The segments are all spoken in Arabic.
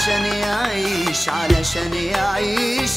علشان يعيش علشان يعيش.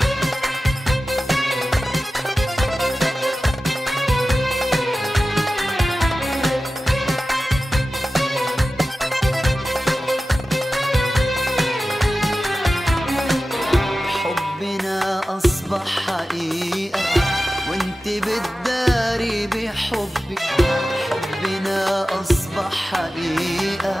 أصبح حقيقة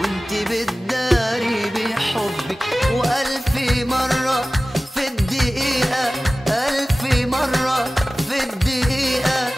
وانت بتداري بحبك. وألف مرة في الدقيقة ألف مرة في الدقيقة.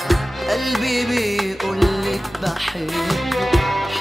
قلبي بيقولك بحبك.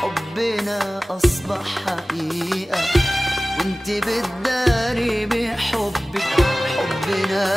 حبنا أصبح حقيقة. وانت بتداري بحبك. حبنا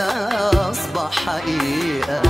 أصبح حقيقة.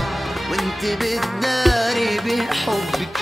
وانت بتداري بحبك.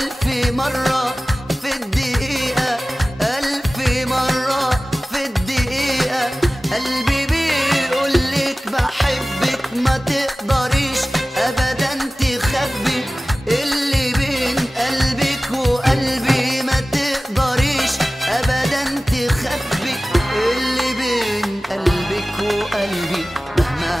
والف مرة في الدقيقة ألف مرة في الدقيقة. قلبي بيقولك بحبك ما تقدريش ابدا تخبي. اللي بين قلبك وقلبي ما تقدريش ابدا تخبي. اللي بين قلبك وقلبي مهما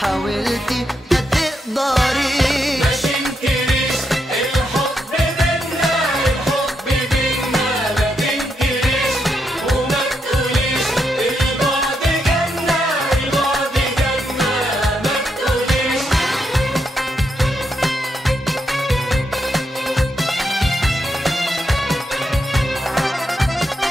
حاولتي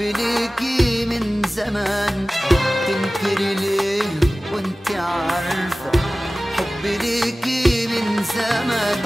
حبي ليكي من زمان. تنكري ليه وانت عارفة. حبي ليكي من زمان.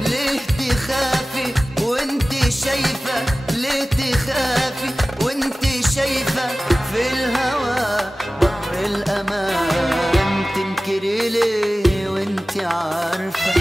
ليه تخافي وانت شايفة؟ ليه تخافي وانت شايفة في الهوى بحر الأمان؟ تنكري ليه وانت عارفة.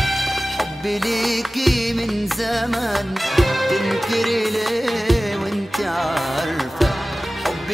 حبي ليكي من زمان. تنكري ليه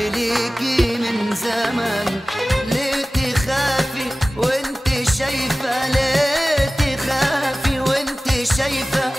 ليكي من زمان ليه تخافي وانت شايفة؟ ليه تخافي وانت شايفة؟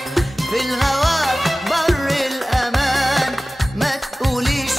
في الهوى بر الأمان. ما تقوليش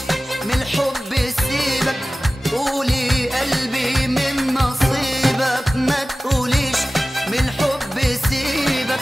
من الحب سيبك. قولي قلبي من نصيبك. ما تقوليش من الحب سيبك.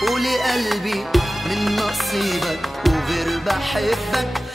قولي قلبي من نصيبك. وغير بحبك.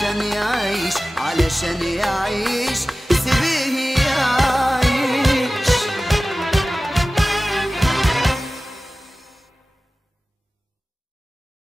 علشان يعيش علشان يعيش.